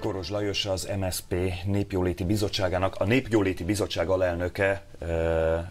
Koros Lajos az MSP Népjóléti Bizottságának, a Népjóléti Bizottság alelnöke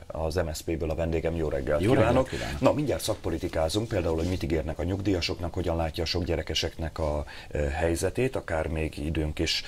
az MSZP-ből a vendégem. Jó reggelt Jó kívánok. reggelt kívánok. Na, mindjárt szakpolitikázunk, például, hogy mit ígérnek a nyugdíjasoknak, hogyan látja a sok gyerekeseknek a helyzetét, akár még időnk is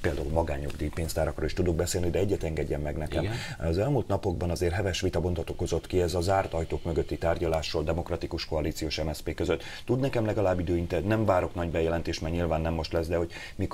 például magánnyugdíjpénztárakról is tudok beszélni, de egyet engedjen meg nekem. Igen. Az elmúlt napokban azért heves vita bontot okozott ki ez a zárt ajtók mögötti tárgyalásról demokratikus koalíciós MSZP között. Tud nekem legalább időintet, nem várok nagy bejelentést, mert nyilván nem most lesz, de hogy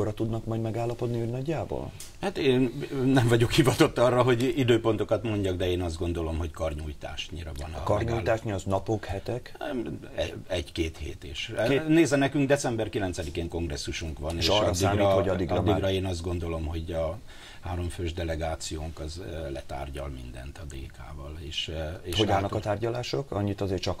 mikorra tudnak majd megállapodni úgy nagyjából? Hát én nem vagyok hivatott arra, hogy időpontokat mondjak, de én azt gondolom, hogy karnyújtásnyira van a, A karnyújtásnyi az napok, hetek? megállap- Egy-két hét is. Két- Nézze, nekünk december 9-én kongresszusunk van, És arra számít, hogy addigra addigra már- én azt gondolom, hogy a háromfős delegációnk az letárgyal mindent a DK-val. És, és Hogy állnak a tárgyalások? Annyit azért csak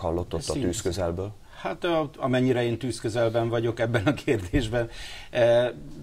hallott ott a tűz közelből. Hát amennyire én tűzközelben vagyok ebben a kérdésben,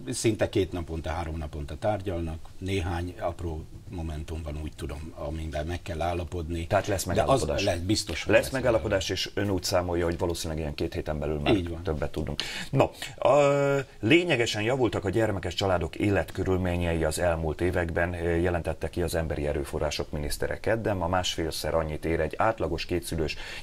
szinte két naponta, három naponta tárgyalnak, néhány apró momentum van, úgy tudom, amiben meg kell állapodni. Tehát lesz De megállapodás. Az, lesz, biztos, hogy Lesz megállapodás, és ön úgy számolja, hogy valószínűleg ilyen két héten belül már Így van. többet tudunk. No, a, lényegesen javultak a gyermekes családok életkörülményei az elmúlt években, jelentette ki az Emberi Erőforrások minisztere kedden. A másfélszer annyit ér egy átlagos kétszülős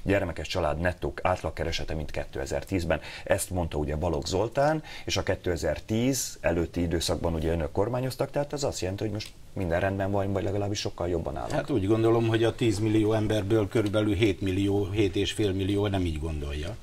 gyermekes család nettók átlagkeresete, mint 2010-ben. Ezt mondta ugye Balogh Zoltán, és a 2010 előtti időszakban ugye önök kormányoztak, tehát ez azt jelenti, hogy most minden rendben van, vagy legalábbis sokkal jobban állnak. Hát úgy gondolom, hogy a 10 millió emberből körülbelül 7 millió, 7,5 millió nem így gondolja.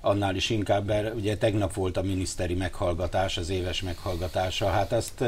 Annál is inkább, mert ugye tegnap volt a miniszteri meghallgatás, az éves meghallgatása. Hát azt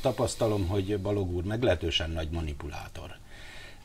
tapasztalom, hogy Balog úr meglehetősen nagy manipulátor.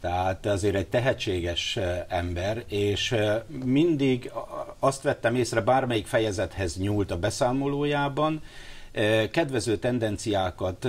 Tehát azért egy tehetséges eh, ember, és mindig azt vettem észre, bármelyik fejezethez nyúlt a beszámolójában, kedvező tendenciákat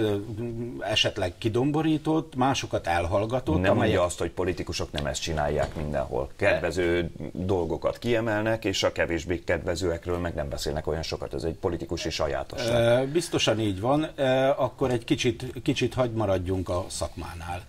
esetleg kidomborított, másokat elhallgatott, Nem amelyek mondja azt, hogy politikusok nem ezt csinálják mindenhol. Kedvező dolgokat kiemelnek, és a kevésbé kedvezőekről meg nem beszélnek olyan sokat. Ez egy politikusi sajátosság. Biztosan így van, akkor egy kicsit, kicsit hagy maradjunk a szakmánál.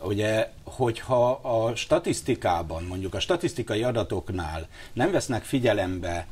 Ugye, hogyha a statisztikában, mondjuk a statisztikai adatoknál nem vesznek figyelembe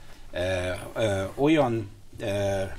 olyan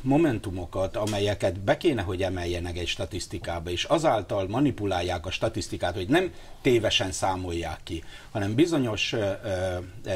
momentumokat, amelyeket be kéne, hogy emeljenek egy statisztikába, és azáltal manipulálják a statisztikát, hogy nem tévesen számolják ki, hanem bizonyos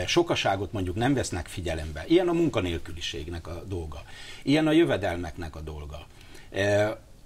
sokaságot mondjuk nem vesznek figyelembe. Ilyen a munkanélküliségnek a dolga. Ilyen a jövedelmeknek a dolga.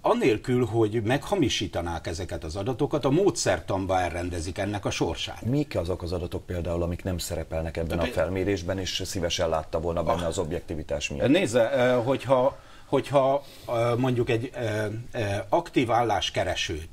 Anélkül, hogy meghamisítanák ezeket az adatokat, a módszertamba elrendezik ennek a sorsát. Mik azok az adatok például, amik nem szerepelnek ebben a felmérésben, és szívesen látta volna benne az objektivitás miatt? Nézze, eh, hogyha, hogyha eh, mondjuk egy eh, aktív álláskeresőt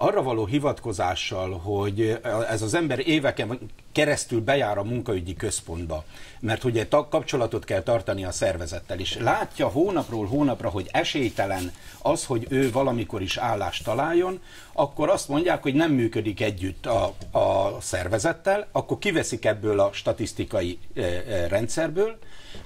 arra való hivatkozással, hogy ez az ember éveken keresztül bejár a munkaügyi központba, mert ugye kapcsolatot kell tartani a szervezettel, és látja hónapról hónapra, hogy esélytelen az, hogy ő valamikor is állást találjon, akkor azt mondják, hogy nem működik együtt a, a szervezettel, akkor kiveszik ebből a statisztikai e, e, rendszerből,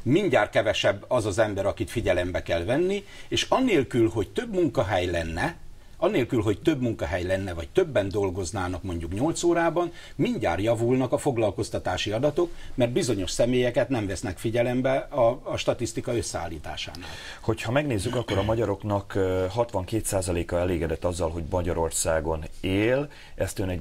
mindjárt kevesebb az az ember, akit figyelembe kell venni, és annélkül, hogy több munkahely lenne, annélkül, hogy több munkahely lenne, vagy többen dolgoznának mondjuk 8 órában, mindjárt javulnak a foglalkoztatási adatok, mert bizonyos személyeket nem vesznek figyelembe a, a statisztika összeállításánál. Hogyha megnézzük, akkor a magyaroknak ö, 62%-a elégedett azzal, hogy Magyarországon él. Ezt ön egy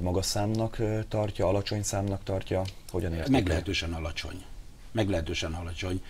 magas számnak tartja, alacsony számnak tartja? Hogyan értik? Meglehetősen alacsony. Meglehetősen alacsony.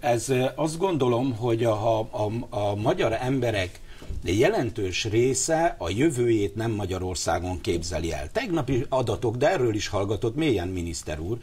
Ez azt gondolom, hogy a, a, a, a magyar emberek jelentős része a jövőjét nem Magyarországon képzeli el. Tegnapi adatok, de erről is hallgatott mélyen miniszter úr,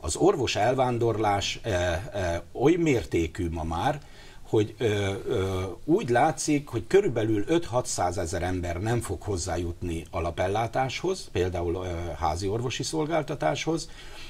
az orvos elvándorlás e, e, oly mértékű ma már, hogy ö, ö, úgy látszik, hogy körülbelül 5-600 ezer ember nem fog hozzájutni alapellátáshoz, például ö, házi orvosi szolgáltatáshoz, Eh,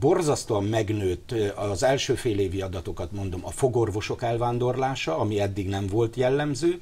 Borzasztóan megnőtt az első fél évi adatokat mondom, a fogorvosok elvándorlása, ami eddig nem volt jellemző.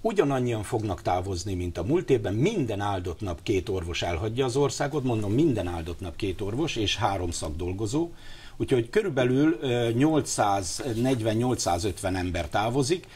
Ugyanannyian fognak távozni, mint a múlt évben. Minden áldott nap két orvos elhagyja az országot, mondom, minden áldott nap két orvos és három szakdolgozó. Úgyhogy körülbelül 840-850 ember távozik,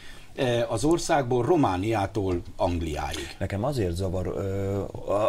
az országból Romániától Angliáig. Nekem azért zavar,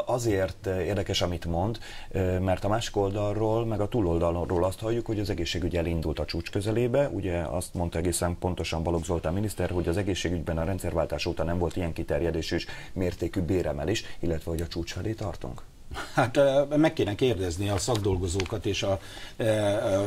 azért érdekes, amit mond, mert a másik oldalról, meg a túloldalról azt halljuk, hogy az egészségügy elindult a csúcs közelébe. Ugye azt mondta egészen pontosan Balogh Zoltán miniszter, hogy az egészségügyben a rendszerváltás óta nem volt ilyen kiterjedés és mértékű béremelés, illetve hogy a csúcs felé tartunk. Hát meg kéne kérdezni a szakdolgozókat és a,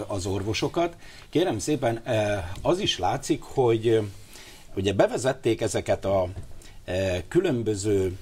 az orvosokat. Kérem szépen, az is látszik, hogy ugye bevezették ezeket a különböző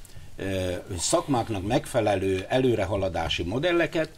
szakmáknak megfelelő előrehaladási modelleket,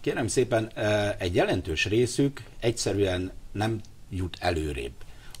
kérem szépen, egy jelentős részük egyszerűen nem jut előrébb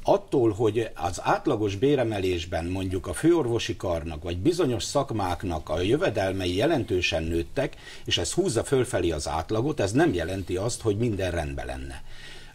attól, hogy az átlagos béremelésben mondjuk a főorvosi karnak, vagy bizonyos szakmáknak a jövedelmei jelentősen nőttek, és ez húzza fölfelé az átlagot, ez nem jelenti azt, hogy minden rendben lenne.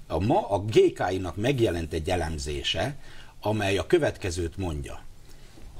A ma a GK-nak megjelent egy elemzése, amely a következőt mondja,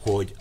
hogy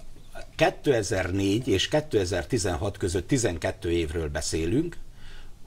2004 és 2016 között 12 évről beszélünk,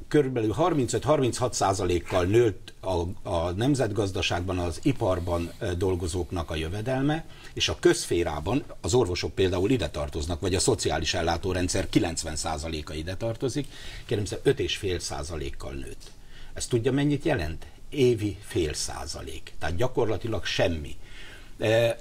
körülbelül 35-36 százalékkal nőtt a, a nemzetgazdaságban, az iparban dolgozókok a jövedelme, és a közférában, az orvosok például ide tartoznak, vagy a szociális ellátórendszer 90 százaléka ide tartozik, kérem szépen 5,5 százalékkal nőtt. Ez tudja mennyit jelent? Évi fél százalék. Tehát gyakorlatilag semmi.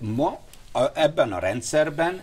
Ma ebben a rendszerben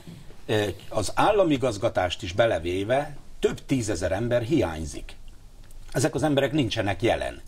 az államigazgatást is belevéve több tízezer ember hiányzik ezek az emberek nincsenek jelen.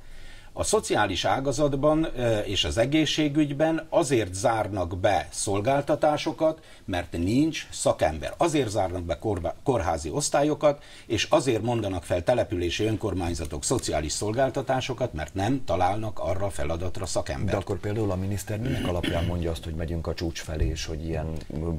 A szociális ágazatban és az egészségügyben azért zárnak be szolgáltatásokat, mert nincs szakember. Azért zárnak be kórházi osztályokat, és azért mondanak fel települési önkormányzatok szociális szolgáltatásokat, mert nem találnak arra feladatra szakembert. De akkor például a miniszter minek alapján mondja azt, hogy megyünk a csúcs felé, és hogy ilyen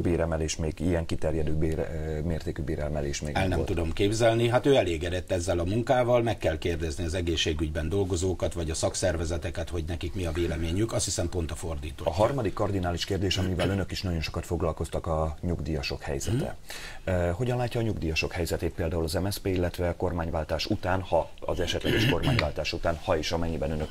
béremelés még, ilyen kiterjedő bére, mértékű béremelés még El nem volt. tudom képzelni. Hát ő elégedett ezzel a munkával, meg kell kérdezni az egészségügyben dolgozókat, vagy a szakszervezeteket, hogy nekik mi a véleményük. Azt hiszem pont a fordító. A harmadik kardinális kérdés, amivel önök is nagyon sokat foglalkoztak, a nyugdíjasok helyzete. Hmm. Hogyan látja a nyugdíjasok helyzetét például az MSZP, illetve a kormányváltás után, ha az esetleges kormányváltás után, ha és amennyiben önök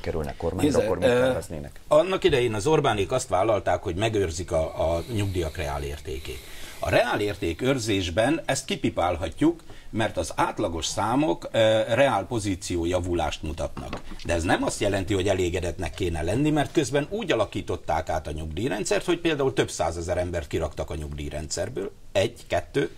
kerülnek kormányra, Nézze, akkor mit terveznének? Annak idején az Orbánék azt vállalták, hogy megőrzik a, a nyugdíjak reálértékét. A reálérték őrzésben ezt kipipálhatjuk, mert az átlagos számok reál pozíció javulást mutatnak. De ez nem azt jelenti, hogy elégedetnek kéne lenni, mert közben úgy alakították át a nyugdíjrendszert, hogy például több százezer embert kiraktak a nyugdíjrendszerből. Egy, kettő.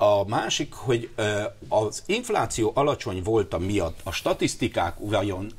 A másik, hogy az infláció alacsony volt miatt a statisztikák ugyan,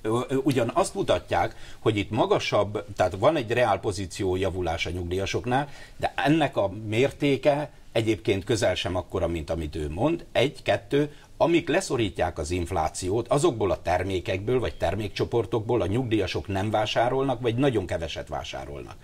ugyan azt mutatják, hogy itt magasabb, tehát van egy reálpozíció javulás a nyugdíjasoknál, de ennek a mértéke egyébként közel sem akkora, mint amit ő mond. Egy, kettő, amik leszorítják az inflációt, azokból a termékekből vagy termékcsoportokból a nyugdíjasok nem vásárolnak, vagy nagyon keveset vásárolnak.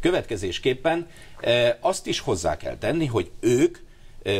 Következésképpen azt is hozzá kell tenni, hogy ők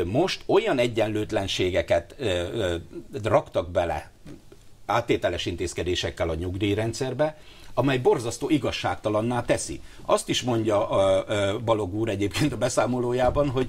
most olyan egyenlőtlenségeket raktak bele áttételes intézkedésekkel a nyugdíjrendszerbe, amely borzasztó igazságtalanná teszi. Azt is mondja a Balog úr egyébként a beszámolójában, hogy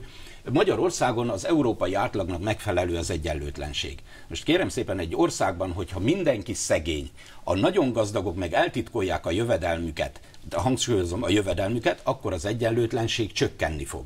Magyarországon az európai átlagnak megfelelő az egyenlőtlenség. Most kérem szépen egy országban, hogyha mindenki szegény, a nagyon gazdagok meg eltitkolják a jövedelmüket, hangsúlyozom a jövedelmüket, akkor az egyenlőtlenség csökkenni fog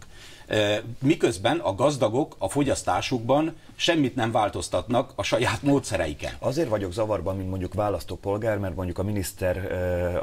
miközben a gazdagok a fogyasztásukban semmit nem változtatnak a saját módszereiken. Azért vagyok zavarban, mint mondjuk választópolgár, mert mondjuk a miniszter,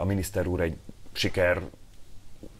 a miniszter úr egy siker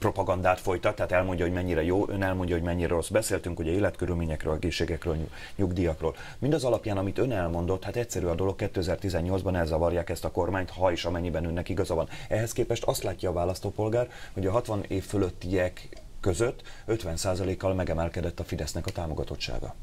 propagandát folytat, tehát elmondja, hogy mennyire jó, ön elmondja, hogy mennyire rossz. Beszéltünk ugye életkörülményekről, egészségekről, nyugdíjakról. Mindaz alapján, amit ön elmondott, hát egyszerű a dolog, 2018-ban elzavarják ezt a kormányt, ha és amennyiben önnek igaza van. Ehhez képest azt látja a választópolgár, hogy a 60 év fölöttiek között 50%-kal megemelkedett a Fidesznek a támogatottsága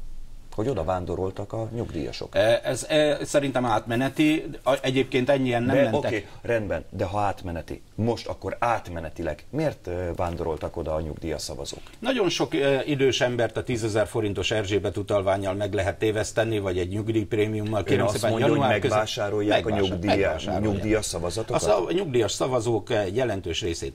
hogy oda vándoroltak a nyugdíjasok. E, ez, ez szerintem átmeneti, egyébként ennyien nem de, mentek. Oké, okay, rendben, de ha átmeneti, most akkor átmenetileg, miért e, vándoroltak oda a nyugdíjas szavazók? Nagyon sok e, idős embert a 10 ezer forintos Erzsébet utalványjal meg lehet téveszteni, vagy egy nyugdíjprémiummal. Kérem azt szépen, mondja, hogy megvásárolják között, a nyugdíjas, nyugdíjas szavazatokat? A, a nyugdíjas szavazók jelentős részét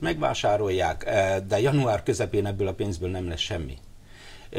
megvásárolják, de január közepén ebből a pénzből nem lesz semmi.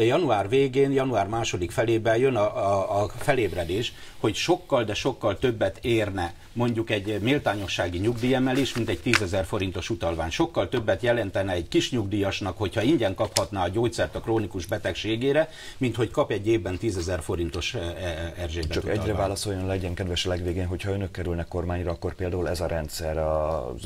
Január végén, január második felében jön a, a, a felébredés, hogy sokkal, de sokkal többet érne mondjuk egy méltányossági nyugdíjemelés, mint egy 10 ezer forintos utalvány. Sokkal többet jelentene egy kis nyugdíjasnak, hogyha ingyen kaphatná a gyógyszert a krónikus betegségére, mint hogy kap egy évben 10 ezer forintos e, e, Erzsébet Csak utalvány. egyre válaszoljon legyen kedves a legvégén, hogyha önök kerülnek kormányra, akkor például ez a rendszer, az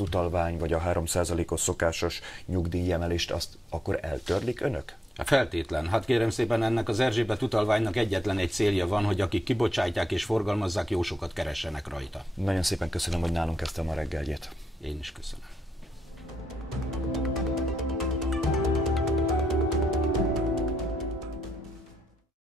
utalvány vagy a 3%-os szokásos nyugdíjemelést, azt akkor eltörlik önök? Hát feltétlen. Hát kérem szépen, ennek az Erzsébet utalványnak egyetlen egy célja van, hogy akik kibocsátják és forgalmazzák, jó sokat keressenek rajta. Nagyon szépen köszönöm, hogy nálunk kezdtem a reggeljét. Én is köszönöm.